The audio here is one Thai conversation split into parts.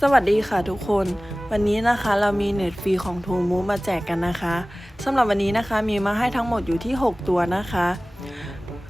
สวัสดีค่ะทุกคน วันนี้นะคะเรามีเน็ตฟรีของทูมูมาแจกกันนะคะสำหรับวันนี้นะคะมีมาให้ทั้งหมดอยู่ที่ 6 ตัวนะคะ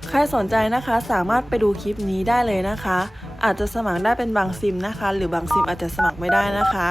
ใครสนใจนะคะสามารถไปดูคลิปนี้ได้เลยนะคะ อาจจะสมัครได้เป็นบางซิมนะคะ หรือบางซิมอาจจะสมัครไม่ได้นะคะ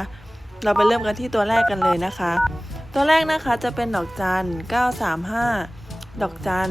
เราไปเริ่มกันที่ตัวแรกกันเลยนะคะ ตัวแรกนะคะจะเป็นดอกจัน935 ดอกจัน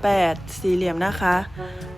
38 สี่เหลี่ยมนะคะ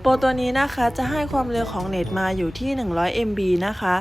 โปรตัวนี้นะคะจะให้ความเร็วของเน็ตมาอยู่ที่ 100 MB นะคะ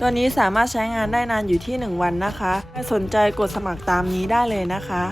ตัวนี้สามารถใช้งานได้นานอยู่ที่ 1 วันนะคะใครสนใจกดสมัครตามนี้ได้เลยนะคะ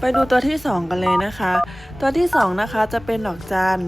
ไปดูตัวที่ 2 กันเลยนะคะ ตัวที่ 2 นะคะจะเป็นดอกจัน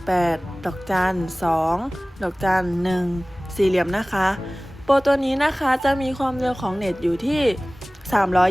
878 ดอกจัน 2 ดอกจัน 1 สี่เหลี่ยมนะคะ โปรตัวนี้นะคะจะมีความเร็วของเน็ตอยู่ที่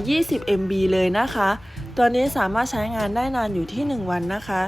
320 MB เลยนะคะ ตัวนี้สามารถใช้งานได้นานอยู่ที่ 1 วันนะคะ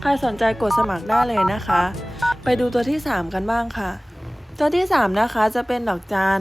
ใครสนใจกดสมัครได้เลยนะคะ ไปดูตัวที่ 3 กันบ้างค่ะ ตัวที่ 3 นะคะจะเป็นดอกจัน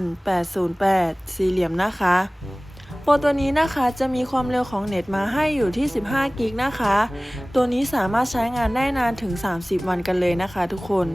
808 สี่เหลี่ยมนะคะโปรตัวนี้นะคะจะมีความเร็วของเน็ตมาให้อยู่ที่ 15 กิกนะคะ ตัวนี้สามารถใช้งานได้นานถึง 30 วันกันเลยนะคะทุกคน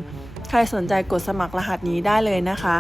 ใครสนใจกดสมัครรหัสนี้ได้เลยนะคะ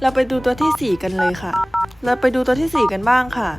เราไปดูตัวที่ 4 กันเลยค่ะ เราไปดูตัวที่ 4 กันบ้างค่ะ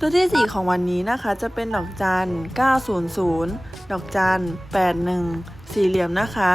ตัวที่ 4 ของวันนี้นะคะ จะเป็นดอกจัน 900 ดอกจัน 81 สี่เหลี่ยมนะคะ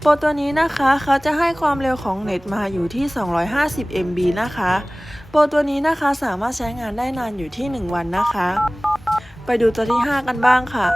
โปรตัวนี้นะคะเขาจะให้ความเร็วของเน็ตมาอยู่ที่ 250 MB นะคะ โปรตัวนี้นะคะสามารถใช้งานได้นานอยู่ที่ 1 วันนะคะ ไปดูตัวที่ 5 กันบ้างค่ะ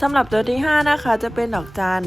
สำหรับตัวที่ 5 นะคะ จะเป็นดอกจัน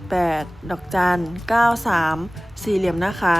878 ดอกจัน 93 สี่เหลี่ยมนะคะ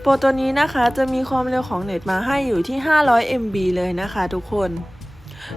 โปรตัวนี้นะคะจะมีความเร็วของเน็ตมาให้อยู่ที่ 500 MB เลยนะคะทุกคน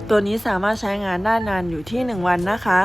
ตัวนี้สามารถใช้งานได้นานอยู่ที่ 1 วันนะคะ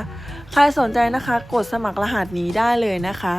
ใครสนใจนะคะกดสมัครรหัสนี้ได้เลยนะคะ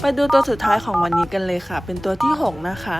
ไปดูตัวสุดท้ายของวันนี้กันเลยค่ะ เป็นตัวที่ 6 นะคะ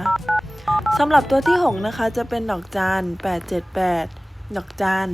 สำหรับตัวที่ 6 นะคะ จะเป็นดอกจาน878 ดอกจาน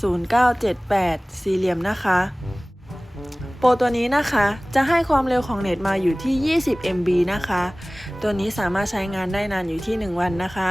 0978 สี่เหลี่ยมนะคะ โปรตัวนี้นะคะจะให้ความเร็วของเน็ตมาอยู่ที่ 20 MB นะคะ ตัวนี้สามารถใช้งานได้นานอยู่ที่ 1 วันนะคะ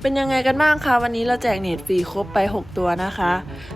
เป็นยังไงกันบ้างคะวันนี้เราแจกเน็ตฟรีครบไป 6 ตัวนะคะ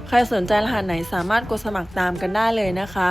ใครสนใจรหัสไหนสามารถกดสมัครตามกันได้เลยนะคะ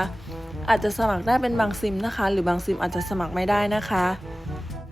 อาจจะสมัครได้เป็นบางซิมนะคะ หรือบางซิมอาจจะสมัครไม่ได้นะคะ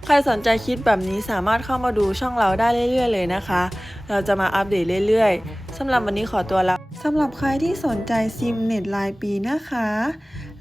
ใครสนใจคิดแบบนี้สามารถเข้ามาดูช่องเราได้เรื่อย ๆ เลยนะคะ เราจะมาอัปเดตเรื่อย ๆสำหรับวันนี้ขอตัวลา สำหรับใครที่สนใจซิมเน็ตรายปีนะคะ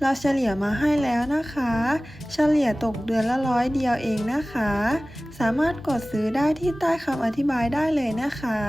เราเฉลี่ยมาให้แล้วนะคะ เฉลี่ยตกเดือนละร้อยเดียวเองนะคะ สามารถกดซื้อได้ที่ใต้คำอธิบายได้เลยนะคะ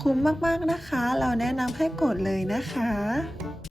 คุ้มมากๆนะคะ เราแนะนำให้กดเลยนะคะ